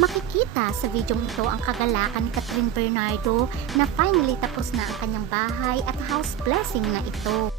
Makikita sa videong ito ang kagalakan ni Catherine Bernardo na finally tapos na ang kanyang bahay at house blessing na ito.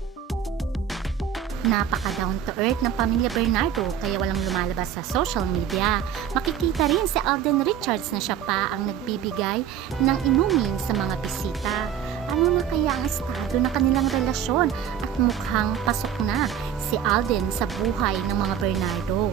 Napaka down to earth ng pamilya Bernardo kaya walang lumalabas sa social media. Makikita rin si Alden Richards na siya pa ang nagbibigay ng inumin sa mga bisita. Ano na kaya ang estado ng kanilang relasyon at mukhang pasok na si Alden sa buhay ng mga Bernardo.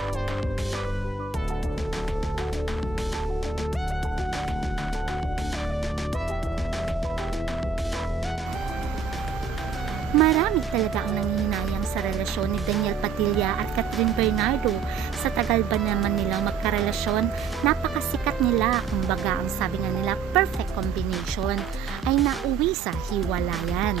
Marami talaga ang nangihinayang sa relasyon ni Daniel Padilla at Catherine Bernardo. Sa tagal ba naman nilang magkarelasyon, napakasikat nila. Kumbaga, ang sabi nga nila, perfect combination ay nauwi sa hiwalayan.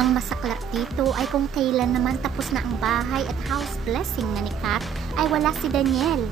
Ang masaklap dito ay kung kailan naman tapos na ang bahay at house blessing na ni Kat ay wala si Daniel.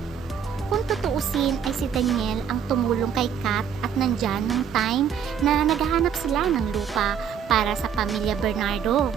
Kung tutuusin ay si Daniel ang tumulong kay Kat at nandyan nung time na naghahanap sila ng lupa para sa pamilya Bernardo.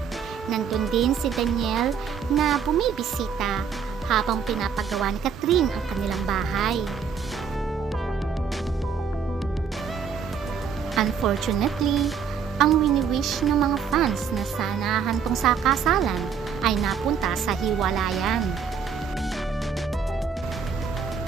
Nandun din si Daniel na bumibisita habang pinapagawa ni Catherine ang kanilang bahay. Unfortunately, ang wini-wish ng mga fans na sana hantong sa kasalan ay napunta sa hiwalayan.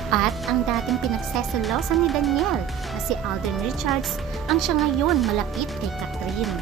At ang dating pinagseselosan ni Daniel na si Alden Richards ang siya ngayon malapit kay Catherine.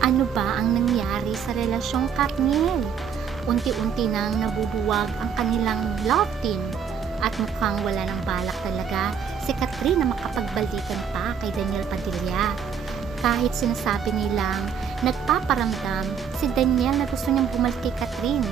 Ano ba ang nangyari sa relasyong Katniel? Unti-unti nang nabubuwag ang kanilang love team at mukhang wala ng balak talaga si Catherine na makapagbalikan pa kay Daniel Padilla. Kahit sinasabi nilang nagpaparamdam si Daniel na gusto niyang bumalik kay Catherine,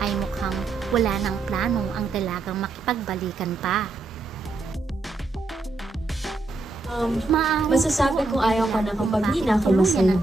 ay mukhang wala ng plano ang dalagang makipagbalikan pa. Um, Maaari Masasabi po ko ang ayaw ko na kapag bakit di na ako masaya.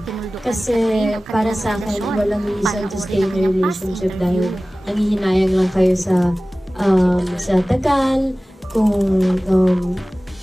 Kasi para sa akin, walang reason to stay in a relationship dahil nanghihinayang lang kayo sa um, sa tagal, kung um,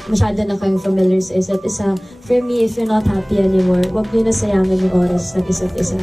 masyado na kayong familiar sa isa't isa. For me, if you're not happy anymore, wag niyo na sayangin yung oras ng isa't isa.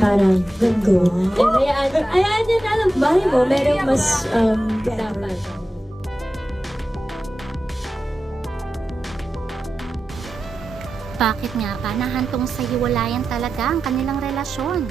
Parang, let go. And hayaan, niyo na lang. Bahay mo, merong mas um, dapat. Bakit nga ba nahantong sa hiwalayan talaga ang kanilang relasyon?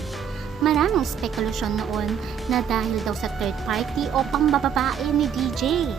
Maraming spekulasyon noon na dahil daw sa third party o pangbababae ni DJ.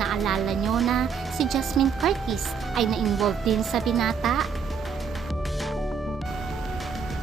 Naalala nyo na si Jasmine Curtis ay na-involve din sa binata?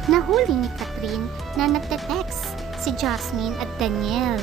Nahuli ni Catherine na nagte-text si Jasmine at Daniel.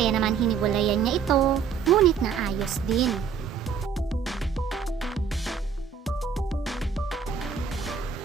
Kaya naman hiniwalayan niya ito, ngunit naayos din.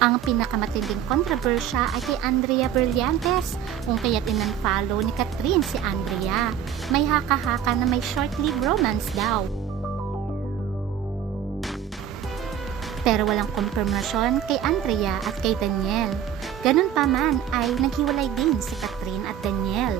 Ang pinakamatinding kontrobersya ay kay Andrea Brillantes kung kaya't in-unfollow ni Catherine si Andrea. May haka-haka na may short-lived romance daw. Pero walang konfirmasyon kay Andrea at kay Daniel. Ganun pa man ay naghiwalay din si Catherine at Daniel.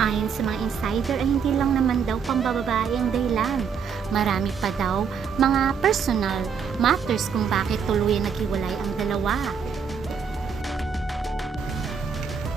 Ayon sa mga insider ay hindi lang naman daw pambababae ang dahilan. Marami pa daw mga personal matters kung bakit tuluyan naghiwalay ang dalawa.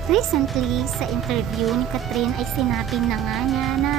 Recently, sa interview ni Catherine ay sinabi na nga niya na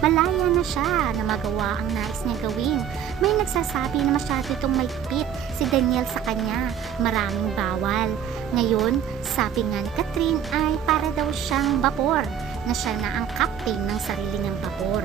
malaya na siya na magawa ang nais niya gawin. May nagsasabi na masyado itong maigpit si Daniel sa kanya, maraming bawal. Ngayon, sabi nga ni Catherine ay para daw siyang vapor na siya na ang captain ng sarili niyang vapor.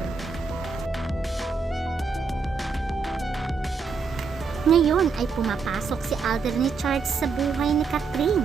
Ngayon ay pumapasok si Alden Richards sa buhay ni Catherine.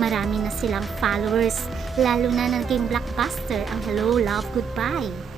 Marami na silang followers, lalo na naging blockbuster ang Hello, Love, Goodbye.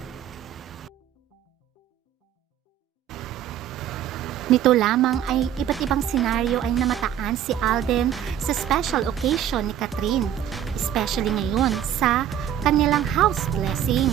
Nito lamang ay iba't ibang senaryo ay namataan si Alden sa special occasion ni Catherine, especially ngayon sa kanilang house blessing.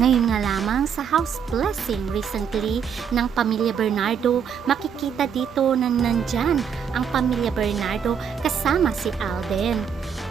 Ngayon nga lamang sa house blessing recently ng pamilya Bernardo, makikita dito na nandyan ang pamilya Bernardo kasama si Alden.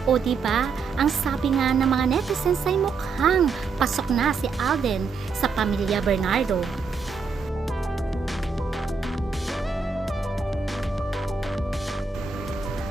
O di ba? Ang sabi nga ng mga netizens ay mukhang pasok na si Alden sa pamilya Bernardo.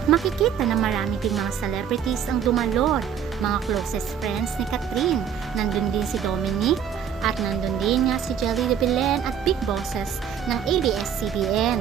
Makikita na marami ding mga celebrities ang dumalor, mga closest friends ni Catherine. Nandun din si Dominic at nandun din nga si Jelly de Belen at Big Bosses ng ABS-CBN.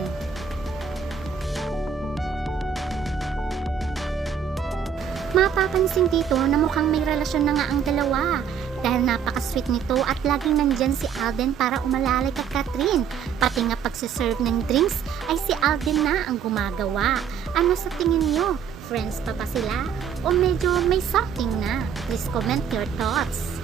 Mapapansin dito na mukhang may relasyon na nga ang dalawa dahil napaka-sweet nito at laging nandyan si Alden para umalalay kay Catherine. Pati nga pagsiserve ng drinks ay si Alden na ang gumagawa. Ano sa tingin nyo? Friends pa ba sila? O medyo may something na? Please comment your thoughts.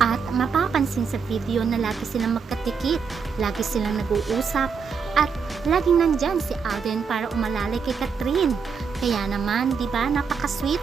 At mapapansin sa video na lagi silang magkatikit, lagi silang nag-uusap, at laging nandyan si Alden para umalalay kay Catherine. Kaya naman, di ba, napaka-sweet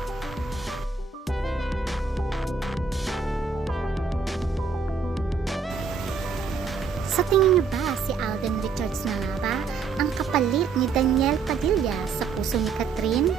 Sa tingin niyo ba si Alden Richards na nga ba ang kapalit ni Daniel Padilla sa puso ni Catherine?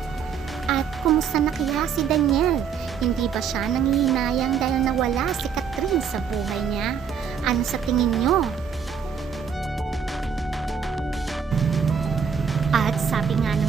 At kumusta na kaya si Daniel? Hindi ba siya nangihinayang dahil nawala si Catherine sa buhay niya? Ano sa tingin niyo?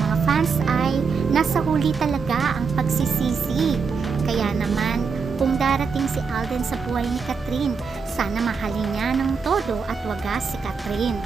Mga fans ay nasa huli talaga ang pagsisisi. Kaya naman, kung darating si Alden sa buhay ni Catherine, sana mahalin niya ng todo at wagas si Catherine.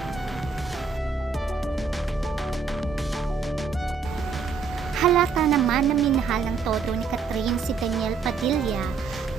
Halata naman na minahal ng todo ni Catherine si Daniel Padilla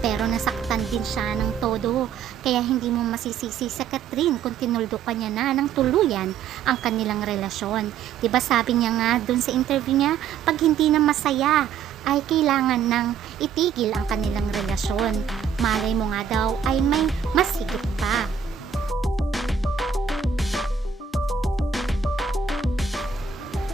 pero nasaktan din siya ng todo kaya hindi mo masisisi sa Catherine kung tinuldo ka niya na ng tuluyan ang kanilang relasyon. ba sabi niya nga dun sa interview niya, pag hindi na masaya ay kailangan nang itigil ang kanilang relasyon. Malay mo nga daw ay may mas higit pa.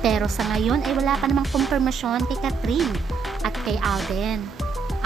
Pero sa ngayon ay wala pa namang kumpirmasyon kay Catherine at kay Alden.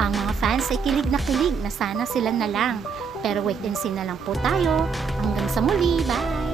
Ang mga fans ay kilig na kilig na sana sila na lang. Pero wait and see na lang po tayo. Hanggang sa muli. Bye!